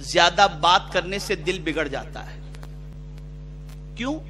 زیادہ بات کرنے سے دل بگڑ جاتا ہے۔ کیوں؟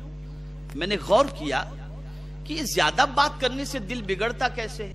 میں نے غور کیا کہ یہ زیادہ بات کرنے سے دل بگڑتا کیسے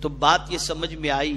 تو بات یہ سمجھ میں آئی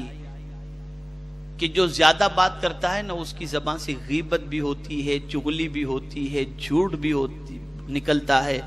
کہ جو زیادہ بات کرتا ہے نا، اس کی زبان سے غیبت بھی ہوتی ہے چگلی بھی ہوتی ہے، جھوٹ بھی ہوتی، نکلتا ہے۔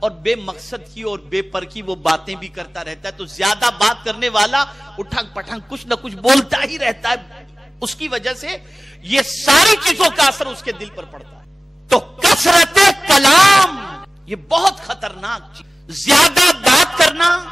اور بے مقصد کی اور بے پر کی وہ باتیں بھی کرتا رہتا ہے۔ تو زیادہ بات کرنے والا اٹھنگ پٹھنگ کچھ نہ کچھ بولتا ہی رہتا ہے۔ اس کی وجہ سے یہ ساری چیزوں کا اثر اس کے دل پر پڑتا ہے۔ تو کثرت کلام، یہ بہت خطرناک چیز۔ زیادہ بات کرنا،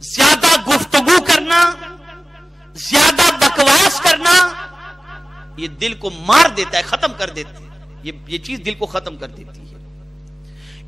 زیادہ گفتگو کرنا، زیادہ بکواس کرنا، یہ دل کو مار دیتا ہے، ختم کر دیتی ہے۔ یہ یہ چیز دل کو ختم کر دیتی ہے۔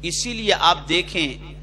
اسی لیے آپ دیکھیں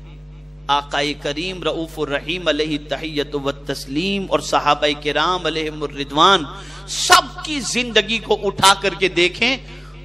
آقائے کریم رعوف الرحیم علیہ تحیت و تسلیم اور صحابہ کرام علیہ الردوان سب کی زندگی کو اٹھا کر کے دیکھیں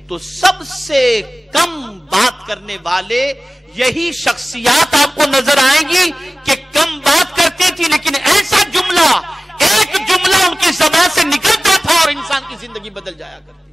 تو سب سے کم بات کرنے والے یہی شخصیات آپ کو نظر آئیں گی کہ کم بات کرتی تھی لیکن ایسا جملہ، ایک جملہ ان کی زبان سے نکلتا تھا اور انسان کی زندگی بدل جایا کرتی تھی۔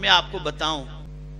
میں آپ کو بتاؤں،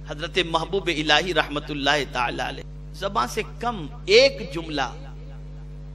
حضرت محبوب الہی رحمت اللہ تعالی علیہ۔ زبان سے کم ایک جملہ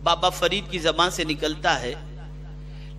بابا فرید کی زبان سے نکلتا ہے،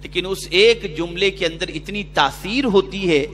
لیکن اس ایک جملے کے اندر اتنی تاثیر ہوتی ہے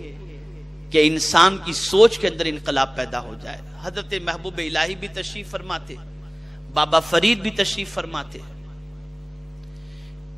کہ انسان کی سوچ کے اندر انقلاب پیدا ہو جائے۔ حضرت محبوب الہی بھی تشریف فرماتے، بابا فرید بھی تشریف فرماتے۔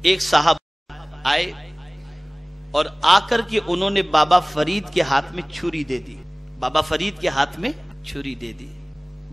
ایک صاحب آئے اور آ کر کے انہوں نے بابا فرید کے ہاتھ میں چھری دے دی۔ بابا فرید کے ہاتھ میں چھری دے دی۔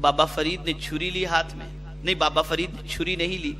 بابا فرید نے چھری لی ہاتھ میں۔ نہیں، بابا فرید نے چھری نہیں لی،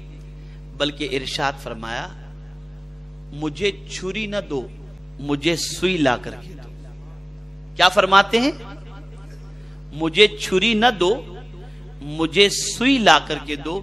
بلکہ ارشاد فرمایا، مجھے چھری نہ دو، مجھے سوئی لا کر کے دو۔ کیا فرماتے ہیں؟ مجھے چھری نہ دو، مجھے سوئی لا کر کے دو،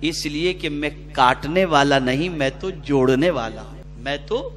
اس لیے کہ میں کاٹنے والا نہیں، میں تو جوڑنے والا ہوں۔ میں تو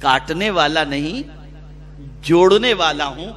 کاٹنے والا نہیں، جوڑنے والا ہوں۔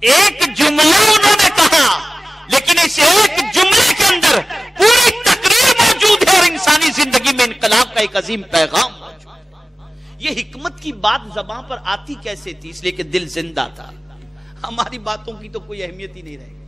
ایک جملہ انہوں نے کہا۔ لیکن اس ایک جملے کے اندر پوری تقریر موجود ہے اور انسانی زندگی میں انقلاب کا ایک عظیم پیغام موجود ہے۔ یہ حکمت کی بات زبان پر آتی کیسے تھی؟ اس لیے کہ دل زندہ تھا۔ ہماری باتوں کی تو کوئی اہمیت ہی نہیں رہے گی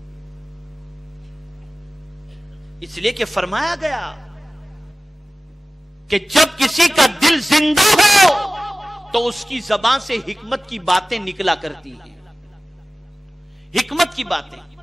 اس لیے کہ فرمایا گیا کہ جب کسی کا دل زندہ ہو تو اس کی زبان سے حکمت کی باتیں نکلا کرتی ہیں۔ حکمت کی باتیں۔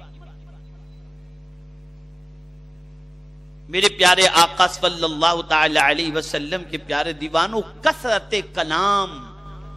میرے پیارے آقا صلی اللہ تعالی علیہ وسلم کے پیارے دیوانوں، کثرت کلام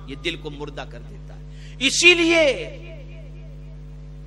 یہ دل کو مردہ کر دیتا ہے۔ اسی لیے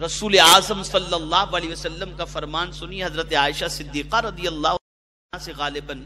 رسول اعظم صلی اللہ علیہ وسلم کا فرمان سنی، حضرت عائشہ صدیقہ رضی اللہ عنہ سے غالباً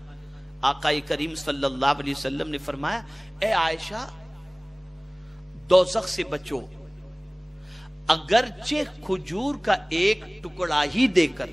آقا کریم صلی اللہ علیہ وسلم نے فرمایا، اے عائشہ، دوزخ سے بچو۔ اگرچہ کھجور کا ایک ٹکڑا ہی دے کر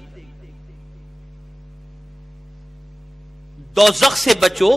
دوزخ سے بچو،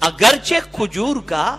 اگرچہ کھجور کا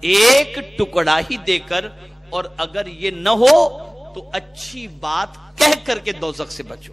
ایک ٹکڑا ہی دے کر، اور اگر یہ نہ ہو تو اچھی بات کہہ کر کے دوزخ سے بچو۔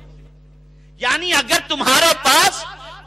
یعنی اگر تمہارے پاس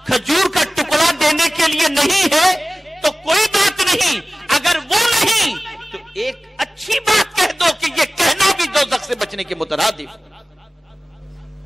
کھجور کا ٹکڑا دینے کے لیے نہیں ہے، تو کوئی بات نہیں۔ اگر وہ نہیں، تو ایک اچھی بات کہہ دو کہ یہ کہنا بھی دوزخ سے بچنے کے مترادف۔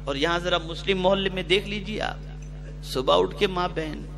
اور یہاں ذرا مسلم محلے میں دیکھ لیجیے آپ۔ صبح اٹھ کے ماں بہن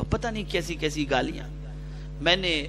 اور پتہ نہیں کیسی کیسی گالیاں۔ میں نے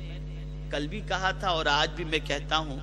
کل بھی کہا تھا اور آج بھی میں کہتا ہوں،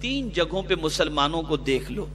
تین جگہوں پہ مسلمانوں کو دیکھ لو۔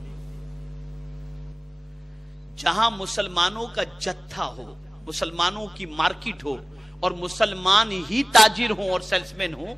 جہاں مسلمانوں کا جتھا ہو، مسلمانوں کی مارکیٹ ہو اور مسلمان ہی تاجر ہوں اور سیلس مین ہوں،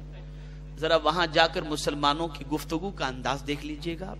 ذرا وہاں جا کر مسلمانوں کی گفتگو کا انداز دیکھ لیجیے گا آپ۔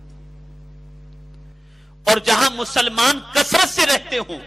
اور جہاں مسلمان کثرت سے رہتے ہوں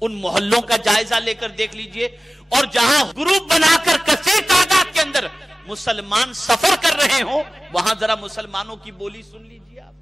ان محلوں کا جائزہ لے کر دیکھ لیجیے۔ اور جہاں گروپ بنا کر کثیر تعداد کے اندر مسلمان سفر کر رہے ہوں، وہاں ذرا مسلمانوں کی بولی سن لیجیے آپ،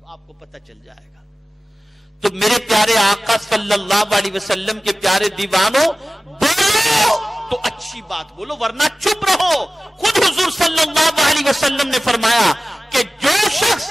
تو آپ کو پتہ چل جائے گا۔ تو میرے پیارے آقا صلی اللہ علیہ وسلم کے پیارے دیوانوں، بولو تو اچھی بات بولو، ورنہ چپ رہو۔ خود حضور صلی اللہ علیہ وسلم نے فرمایا کہ جو شخص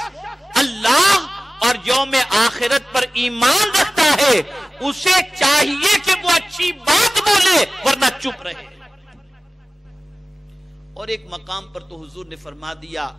اللہ اور یوم آخرت پر ایمان رکھتا ہے اسے چاہیے کہ وہ اچھی بات بولے ورنہ چپ رہے۔ اور ایک مقام پر تو حضور نے فرما دیا،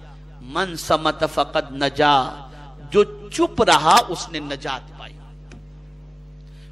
من سمت فقد نجا جو چپ رہا اس نے نجات پائی۔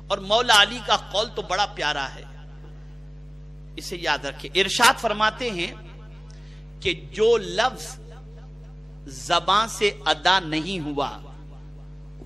اور مولا علی کا قول تو بڑا پیارا ہے۔ اسے یاد رکھے ارشاد فرماتے ہیں کہ جو لفظ زبان سے ادا نہیں ہوا،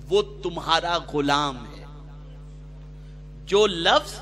وہ تمہارا غلام ہے۔ جو لفظ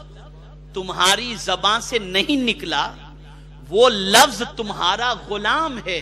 تمہاری زبان سے نہیں نکلا، وہ لفظ تمہارا غلام ہے،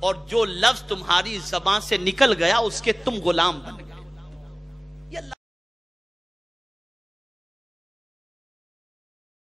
اور جو لفظ تمہاری زبان سے نکل گیا، اس کے تم غلام بن گئے۔